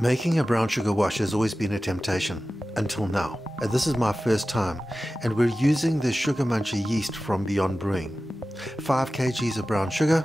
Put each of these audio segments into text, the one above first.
Making a brown sugar wash has always been a temptation, until now. And this is my first time, and we're using the Sugar Muncher yeast from Beyond Brewing. 5 kgs of brown sugar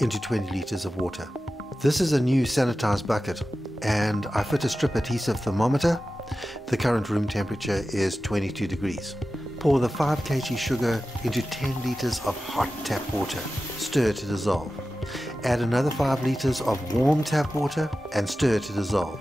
into 20 litres of water. This is a new sanitized bucket, and I fit a strip adhesive thermometer. The current room temperature is 22 degrees. Pour the 5 kg sugar into 10 litres of hot tap water. Stir to dissolve. Add another 5 litres of warm tap water and stir to dissolve.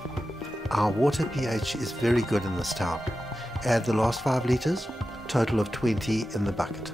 Our water pH is very good in this town. Add the last 5 litres, total of 20 in the bucket.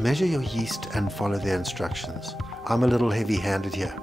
Measure your yeast and follow the instructions. I'm a little heavy handed here.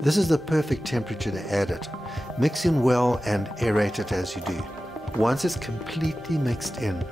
This is the perfect temperature to add it. Mix in well and aerate it as you do. Once it's completely mixed in,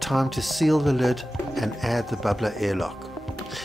time to seal the lid and add the bubbler airlock.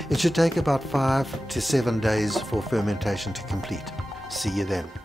It should take about 5 to 7 days for fermentation to complete. See you then.